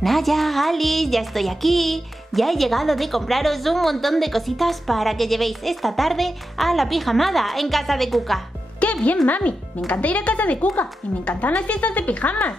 Naya, Alice, ya estoy aquí. Ya he llegado de compraros un montón de cositas para que llevéis esta tarde a la pijamada en casa de Cuca. ¡Qué bien, mami! Me encanta ir a casa de Cuca y me encantan las fiestas de pijamas.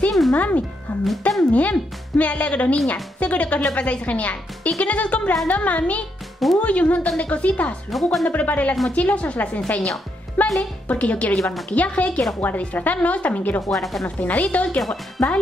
Sí, mami, a mí también. Me alegro, niñas. Seguro que os lo pasáis genial. ¿Y qué nos has comprado, mami? Uy, un montón de cositas. Luego cuando prepare las mochilas os las enseño. Vale, porque yo quiero llevar maquillaje, quiero jugar a disfrazarnos, también quiero jugar a hacernos peinaditos, quiero jugar... Vale,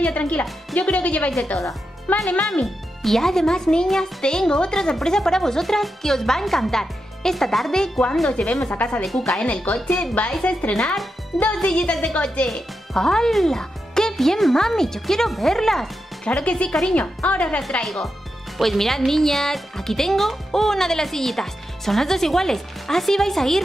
ya tranquila. Yo creo que lleváis de todo. Vale, mami. Y además, niñas, tengo otra sorpresa para vosotras que os va a encantar. Esta tarde, cuando os llevemos a casa de Cuca en el coche, vais a estrenar dos sillitas de coche. ¡Hala! ¡Qué bien, mami! Yo quiero verlas. Claro que sí, cariño. Ahora os las traigo. Pues mirad, niñas, aquí tengo una de las sillitas. Son las dos iguales, así vais a ir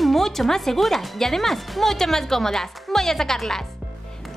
mucho más seguras y además mucho más cómodas. Voy a sacarlas.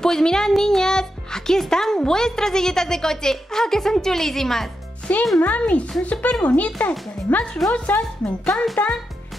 Pues mirad niñas, aquí están vuestras sillitas de coche. ¡Ah, que son chulísimas! Sí, mami, son súper bonitas y además rosas, me encantan.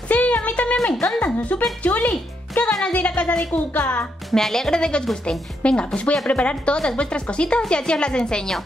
Sí, a mí también me encantan, son súper chulis. ¡Qué ganas de ir a casa de Cuca! Me alegro de que os gusten. Venga, pues voy a preparar todas vuestras cositas y así os las enseño.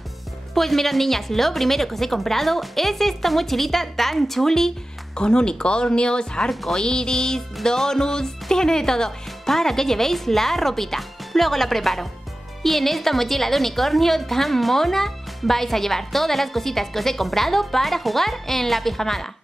Pues mirad niñas, lo primero que os he comprado es esta mochilita tan chuli con unicornios, arcoiris, donuts, tiene de todo, para que llevéis la ropita. Luego la preparo. Y en esta mochila de unicornio tan mona, vais a llevar todas las cositas que os he comprado para jugar en la pijamada.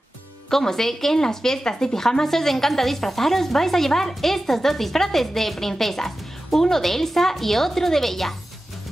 Como sé que en las fiestas de pijamas os encanta disfrazaros, vais a llevar estos dos disfraces de princesas, uno de Elsa y otro de Bella.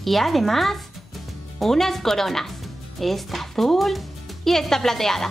Y además, unas coronas, esta azul y esta plateada.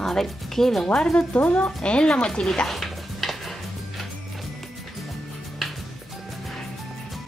A ver que lo guardo todo en la mochilita.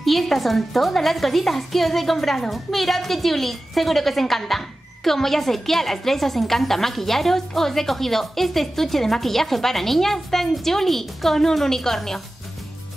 Y estas son todas las cositas que os he comprado. Mirad qué chulis, seguro que os encantan. Como ya sé que a las tres os encanta maquillaros, os he cogido este estuche de maquillaje para niñas tan chuli, con un unicornio.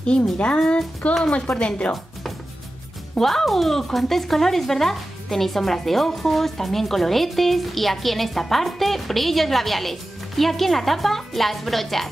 Y mirad cómo es por dentro. ¡Wow! ¡Cuántos colores, verdad! Tenéis sombras de ojos, también coloretes y aquí en esta parte brillos labiales. Y aquí en la tapa las brochas.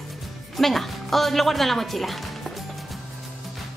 Venga, os lo guardo en la mochila.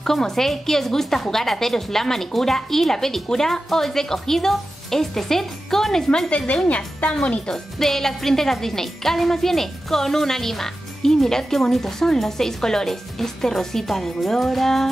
Como sé que os gusta jugar a haceros la manicura y la pedicura, os he cogido este set con esmaltes de uñas tan bonitos de las princesas Disney, que además viene con una lima. Y mirad qué bonitos son los seis colores. Este rosita de Aurora,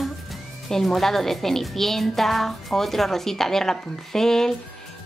el morado de Cenicienta, otro rosita de Rapunzel,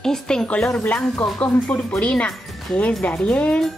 este en color blanco con purpurina que es de Ariel,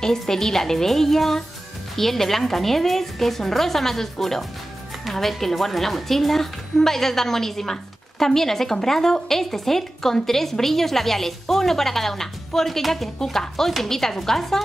este lila de Bella y el de Blancanieves que es un rosa más oscuro. A ver que lo guardo en la mochila. Vais a estar monísimas. También os he comprado este set con tres brillos labiales, uno para cada una, porque ya que Cuca os invita a su casa,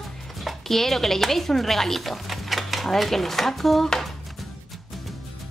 quiero que le llevéis un regalito. A ver qué le saco.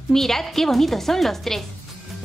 Mirad qué bonitos son los tres.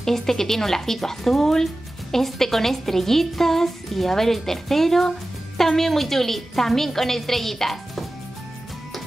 Este que tiene un lacito azul, este con estrellitas y a ver el tercero, también muy chuli, también con estrellitas.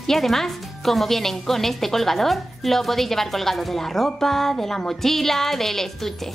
Y además, como vienen con este colgador, lo podéis llevar colgado de la ropa, de la mochila, del estuche.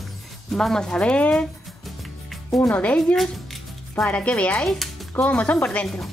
Vamos a ver uno de ellos para que veáis cómo son por dentro.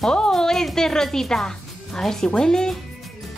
¡Oh, este es rosita! A ver si huele.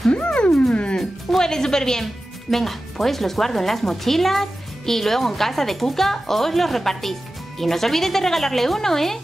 Mmm, huele súper bien. Venga, pues los guardo en las mochilas y luego en casa de Cuca os los repartís. Y no os olvidéis de regalarle uno, ¿eh?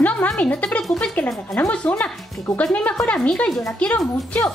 No, mami, no te preocupes que le regalamos una. Que Cuca es mi mejor amiga y yo la quiero mucho.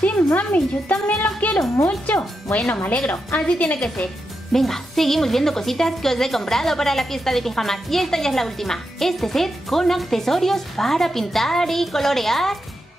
Sí, mami, yo también la quiero mucho. Bueno, me alegro. Así tiene que ser. Venga, seguimos viendo cositas que os he comprado para la fiesta de pijamas. Y esta ya es la última. Este set con accesorios para pintar y colorear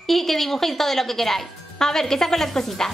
y que dibujéis todo lo que queráis. A ver, que saco las cositas.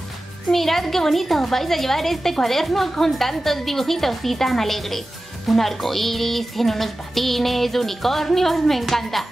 Mirad qué bonito, vais a llevar este cuaderno con tantos dibujitos y tan alegres. Un arco iris, tiene unos patines, unicornios, me encanta.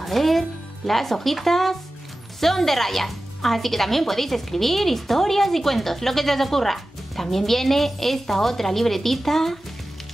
A ver, las hojitas son de rayas, así que también podéis escribir historias y cuentos, lo que se os ocurra. También viene esta otra libretita,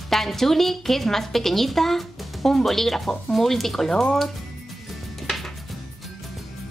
tan chuli, que es más pequeñita, un bolígrafo multicolor,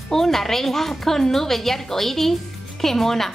una regla con nubes y arco iris. ¡Qué mona!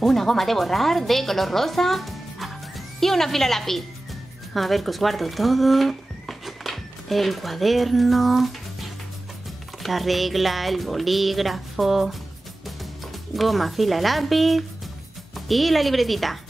Una goma de borrar de color rosa y una fila lápiz. A ver que os guardo todo. El cuaderno, la regla, el bolígrafo, goma, fila, lápiz y la libretita.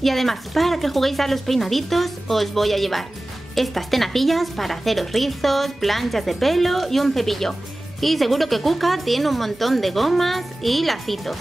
Y además, para que juguéis a los peinaditos, os voy a llevar estas tenacillas para haceros rizos, planchas de pelo y un cepillo. Y seguro que Cuca tiene un montón de gomas y lacitos.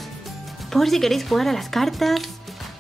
Por si queréis jugar a las cartas,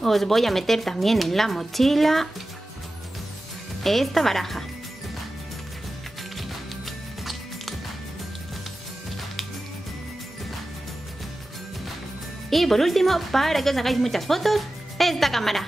os voy a meter también en la mochila esta baraja. Y por último, para que os hagáis muchas fotos, esta cámara.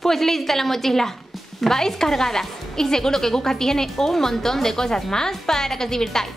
Pues lista la mochila. Vais cargadas. Y seguro que Cuca tiene un montón de cosas más para que os divirtáis.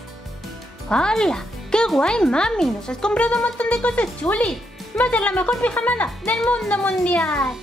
¡Hala! ¡Qué guay, mami! Nos has comprado un montón de cosas chulis. Va a ser la mejor pijamada del mundo mundial.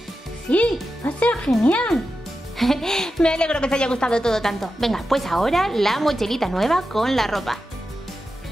Sí, va a ser genial. Me alegro que os haya gustado todo tanto. Venga, pues ahora la mochilita nueva con la ropa.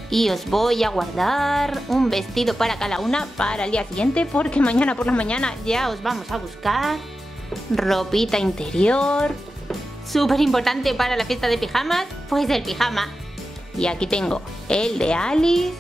Y os voy a guardar un vestido para cada una para el día siguiente porque mañana por la mañana ya os vamos a buscar ropita interior. Súper importante para la fiesta de pijamas, pues el pijama. Y aquí tengo el de Alice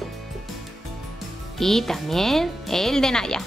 y también el de Naya.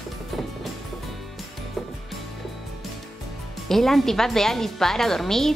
El antifaz de Alice para dormir.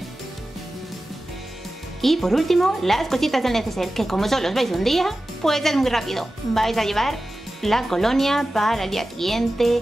Y por último, las cositas del neceser, que como solo os vais un día, pues es muy rápido. Vais a llevar la colonia para el día siguiente,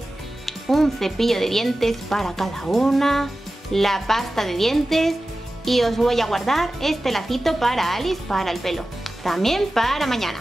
un cepillo de dientes para cada una, la pasta de dientes y os voy a guardar este lacito para Alice para el pelo. También para mañana.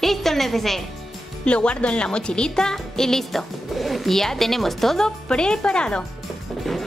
Listo el neceser. Lo guardo en la mochilita y listo. Ya tenemos todo preparado.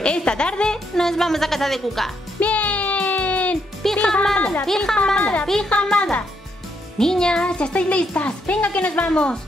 Esta tarde nos vamos a casa de Cuca. ¡Bien! ¡Pijamada! ¡Pijamada! ¡Pijamada! Niñas, ya estáis listas. Venga que nos vamos.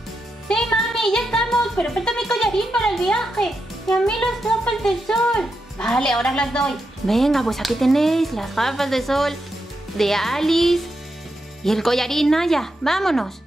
Sí, mami, ya estamos, pero falta mi collarín para el viaje. Y a mí las gafas de sol. Vale, ahora las doy. Venga, pues aquí tenéis las gafas de sol de Alice y el collarín Naya. Vámonos.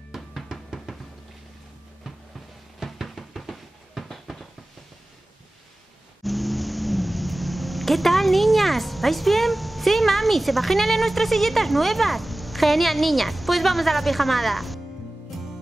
¿Qué tal, niñas? ¿Vais bien? Sí, mami, se va genial en nuestras silletas nuevas. Genial, niñas. Pues vamos a la pijamada.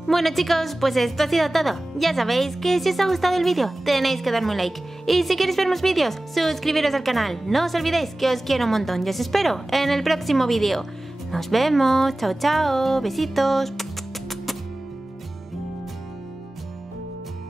Bueno chicos, pues esto ha sido todo. Ya sabéis que si os ha gustado el vídeo tenéis que darme un like. Y si queréis ver más vídeos, suscribiros al canal. No os olvidéis que os quiero un montón. Yo os espero en el próximo vídeo. Nos vemos. Chao, chao. Besitos.